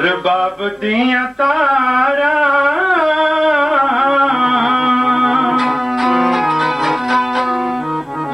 ਰਬਾਬ ਦੀਆਂ ਤਾਰਾਂ।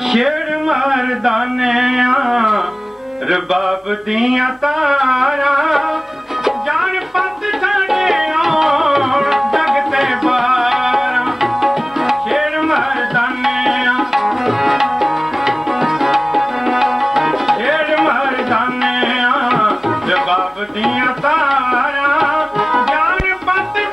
ਸ਼ੇਰ ਮਰਦਾਨਿਆਂ ਰਬਾਬ ਦੀਆਂ ਤਾਰਾਂ।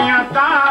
minha tá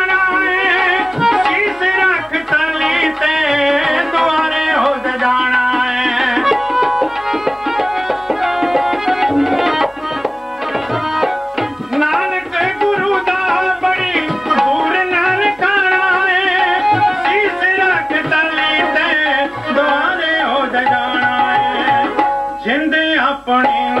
ਆਪਣੇ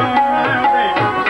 ਦੇ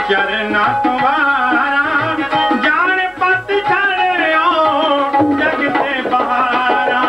ਚਰਨਾਂ ਤੋਂ ਵਾਰਾ ਜਾਣ ਪਤ ਛੜਿਓ ਜਗ ਤੇ ਬਹਾਰਾ।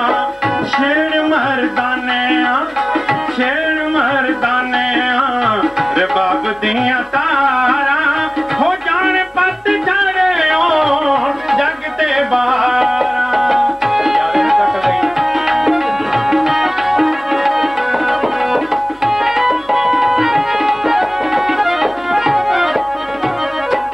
ਛੇੜ ਮਰਦਾਨਿਆਂ ਛੇੜ ਮਰਦਾਨਿਆਂ, ਰੇ ਬਾਬ ਦੀਆਂ ਤਾਰਾ।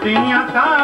tinha tá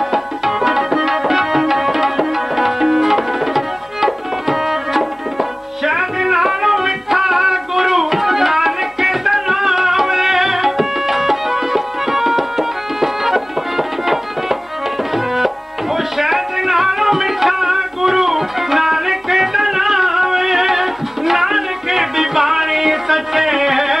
सकते हैं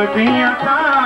अपनी अखा